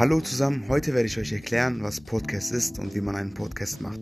Hallo zusammen, heute werde ich euch erklären, was Podcast ist und wie man einen Podcast macht.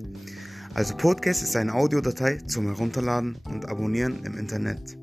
Also Podcast ist eine Audiodatei zum Herunterladen und Abonnieren im Internet.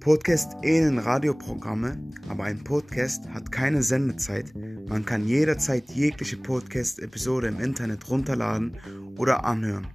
Podcast ähneln Radioprogramme, aber ein Podcast hat keine Sendezeit. Man kann jederzeit jegliche Podcast-Episode im Internet runterladen oder anhören,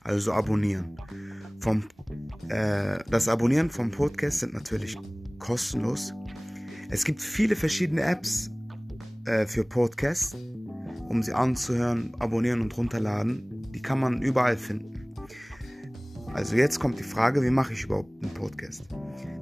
also abonnieren. Vom, äh, das Abonnieren vom Podcast sind natürlich kostenlos. Es gibt viele verschiedene Apps äh, für Podcasts, um sie anzuhören, abonnieren und runterladen. Die kann man überall finden. Also jetzt kommt die Frage, wie mache ich überhaupt einen Podcast?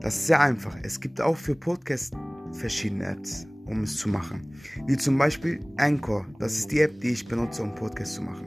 Das ist sehr einfach. Es gibt auch für Podcasts verschiedene Apps, um es zu machen. Wie zum Beispiel Anchor. Das ist die App, die ich benutze, um Podcasts zu machen.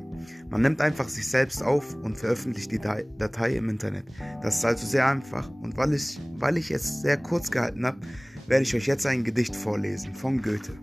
Man nimmt einfach sich selbst auf und veröffentlicht die Datei im Internet. Das ist also sehr einfach und weil ich, weil ich es sehr kurz gehalten habe, werde ich euch jetzt ein Gedicht vorlesen von Goethe.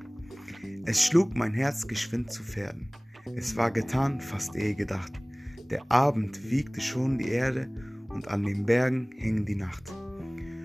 Es schlug mein Herz geschwind zu Pferden. Es war getan, fast ehe gedacht. Der Abend wiegte schon die Erde und an den Bergen hing die Nacht.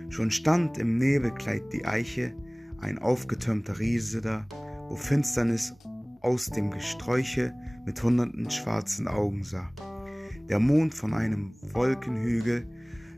Schon stand im Nebelkleid die Eiche, ein aufgetürmter Riese da, wo Finsternis aus dem Gesträuche mit hunderten schwarzen Augen sah. Der Mond von einem Wolkenhügel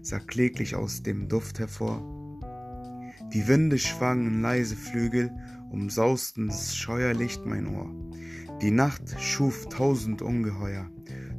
sah kläglich aus dem Duft hervor. Die Winde schwangen leise Flügel, umsausten scheuerlicht mein Ohr. Die Nacht schuf tausend Ungeheuer,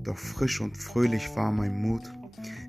doch frisch und fröhlich war mein Mut.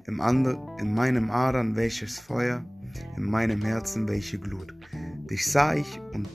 Im Ander, in meinem Adern welches Feuer, in meinem Herzen welche Glut. Dich sah ich und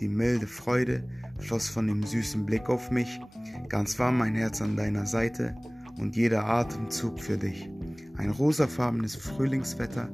die milde Freude floss von dem süßen Blick auf mich, ganz war mein Herz an deiner Seite und jeder Atemzug für dich. Ein rosafarbenes Frühlingswetter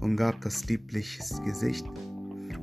umgab das liebliche Gesicht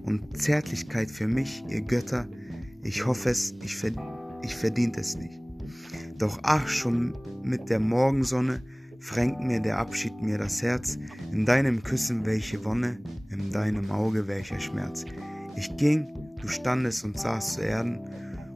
und Zärtlichkeit für mich, ihr Götter, ich hoffe es, ich, verd ich verdient es nicht. Doch ach, schon mit der Morgensonne frängt mir der Abschied mir das Herz, in deinem Küssen welche Wonne, in deinem Auge welcher Schmerz. Ich ging, du standest und saßt zu Erden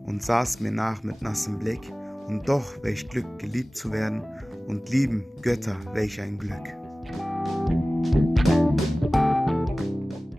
und sahst mir nach mit nassem Blick, und doch welch Glück geliebt zu werden, und lieben Götter, welch ein Glück.